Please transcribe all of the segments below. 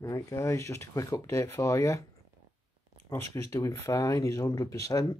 Right guys, just a quick update for you. Oscar's doing fine, he's 100%.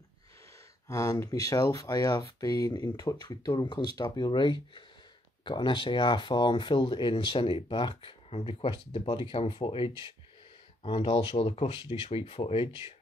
And myself, I have been in touch with Durham Constabulary, got an SAR form, filled it in and sent it back. I've requested the body cam footage and also the custody suite footage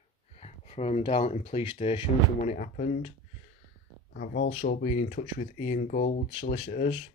from Darlington Police Station from when it happened. I've also been in touch with Iain Gould solicitors.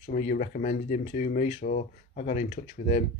Some of you recommended him to me, so I got in touch with him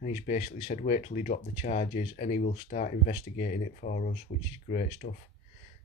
and he's basically said wait till he drop the charges and he will start investigating it for us which is great stuff.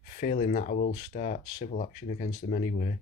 Failing that I will start civil action against them anyway.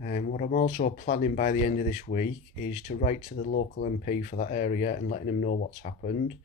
And um, what I'm also planning by the end of this week is to write to the local MP for that area and letting them know what's happened.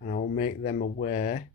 And I will make them aware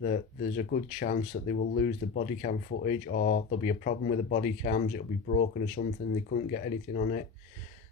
that there's a good chance that they will lose the body cam footage or there'll be a problem with the body cams it'll be broken or something they couldn't get anything on it.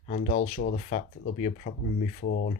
And also the fact that there'll be a problem with my phone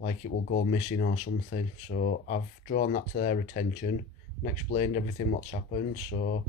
like it will go missing or something. So I've drawn that to their attention and explained everything what's happened. So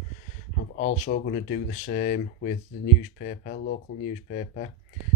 I'm also going to do the same with the newspaper local newspaper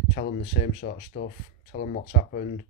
tell them the same sort of stuff tell them what's happened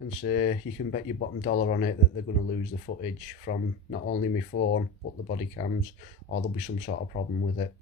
and say you can bet your bottom dollar on it that they're going to lose the footage from not only my phone but the body cams or there'll be some sort of problem with it.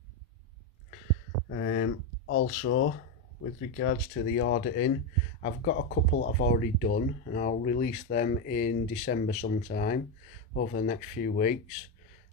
Um also with regards to the auditing I've got a couple I've already done and I'll release them in December sometime over the next few weeks.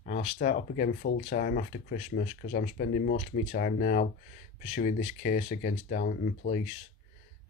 I'll start up again full time after Christmas because I'm spending most of my time now pursuing this case against Darlington Police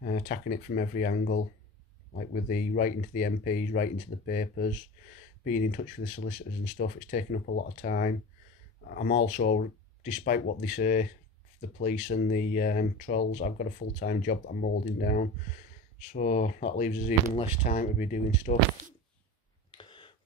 uh, attacking it from every angle like with the writing to the MPs writing to the papers being in touch with the solicitors and stuff. It's taken up a lot of time. I'm also despite what they say the police and the um, trolls. I've got a full-time job that I'm holding down. So that leaves us even less time to be doing stuff.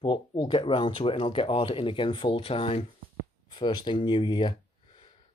But we'll get round to it and I'll get auditing again full-time. First thing new year.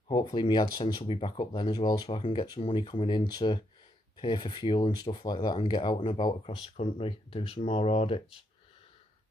Hopefully my AdSense will be back up then as well so I can get some money coming in to pay for fuel and stuff like that and get out and about across the country. Do some more audits.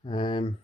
Um,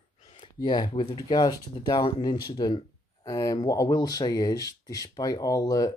yeah, with regards to the Darlington incident, um, what I will say is, despite all the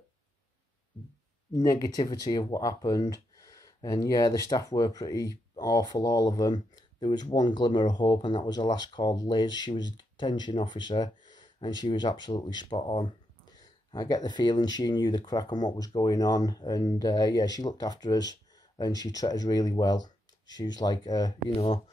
negativity of what happened, and yeah, the staff were pretty awful, all of them, there was one glimmer of hope, and that was a last called Liz. She was a detention officer, and she was absolutely spot on. I get the feeling she knew the crack and what was going on, and uh, yeah, she looked after us, and she treated us really well. She was like, uh, you know,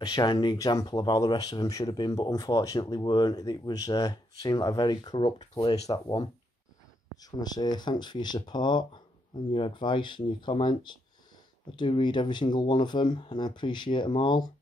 a shining example of how the rest of them should have been, but unfortunately weren't. It was uh, seemed like a very corrupt place, that one. Just want to say thanks for your support and your advice and your comments. I do read every single one of them and I appreciate them all.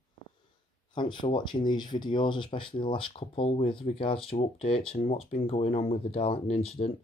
Thanks for watching these videos, especially the last couple with regards to updates and what's been going on with the Darlington incident.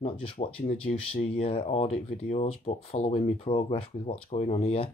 Not just watching the juicy uh, audit videos, but following me progress with what's going on here.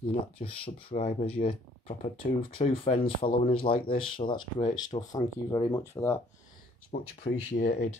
You're not just subscribers, you're proper two true friends following us like this so that's great stuff thank you very much for that it's much appreciated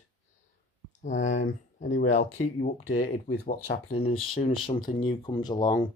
um anyway i'll keep you updated with what's happening as soon as something new comes along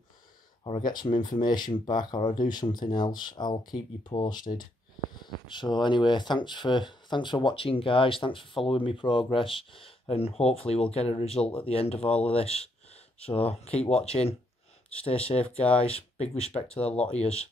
or i get some information back or i do something else i'll keep you posted. So anyway thanks for thanks for watching guys. Thanks for following me progress and hopefully we'll get a result at the end of all of this. So keep watching. Stay safe guys. Big respect to the lot of yous.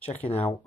Checking out